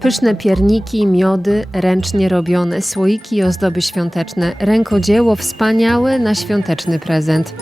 Pyszne pierniki, miody, ręcznie robione, słoiki i ozdoby świąteczne. Rękodzieło wspaniałe na świąteczny prezent.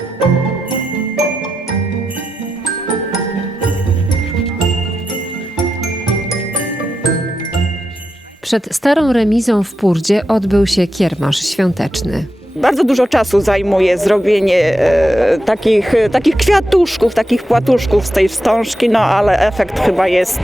Przed starą remizą w Purdzie odbył się kiermasz świąteczny. Bardzo dużo czasu zajmuje zrobienie e, takich, e, takich kwiatuszków, takich płatuszków z tej wstążki, no ale efekt chyba jest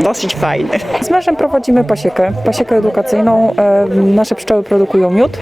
dosyć fajny. Z mężem prowadzimy pasiekę, pasiekę edukacyjną. E, Nasze pszczoły produkują miód.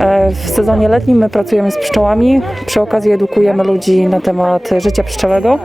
E, W sezonie letnim my pracujemy z pszczołami. Przy okazji edukujemy ludzi na temat życia pszczelego,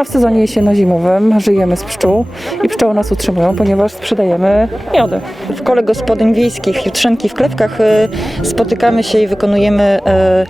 a w sezonie jesienno-zimowym żyjemy z pszczół i pszczoły nas utrzymują, ponieważ sprzedajemy miody. W kole gospodyń wiejskich Jutrzenki w Klewkach e, spotykamy się i wykonujemy e,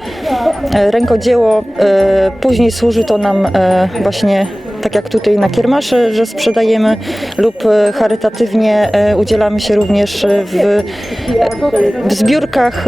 e, rękodzieło. Później służy to nam właśnie tak jak tutaj na kiermasze, że sprzedajemy lub charytatywnie udzielamy się również w, w zbiórkach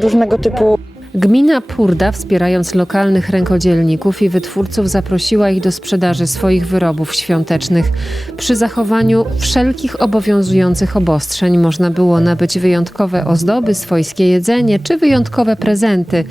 różnego typu. Gmina Purda, wspierając lokalnych rękodzielników i wytwórców, zaprosiła ich do sprzedaży swoich wyrobów świątecznych. Przy zachowaniu wszelkich obowiązujących obostrzeń można było nabyć wyjątkowe ozdoby, swojskie jedzenie czy wyjątkowe prezenty.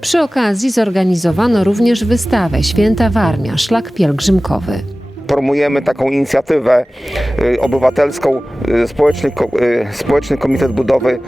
Przy okazji zorganizowano również wystawę Święta Warmia, szlak pielgrzymkowy. Promujemy taką inicjatywę y, obywatelską, y, społeczny, y, społeczny Komitet Budowy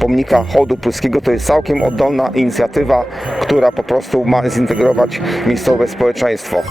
Pomnika Hołdu Polskiego. To jest całkiem oddolna inicjatywa, która po prostu ma zintegrować miejscowe społeczeństwo.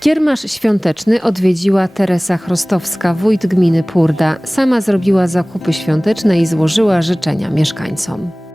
Kiermasz świąteczny odwiedziła Teresa Chrostowska, wójt gminy Purda. Sama zrobiła zakupy świąteczne i złożyła życzenia mieszkańcom.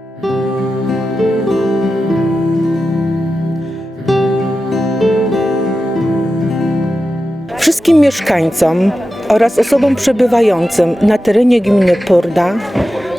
Wszystkim mieszkańcom oraz osobom przebywającym na terenie gminy Purda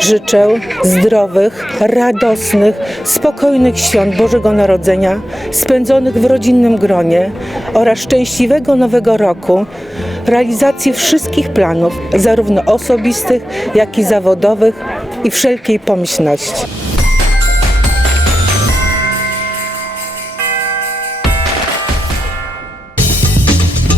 życzę zdrowych, radosnych, spokojnych świąt Bożego Narodzenia, spędzonych w rodzinnym gronie oraz szczęśliwego nowego roku, realizacji wszystkich planów, zarówno osobistych, jak i zawodowych i wszelkiej pomyślności.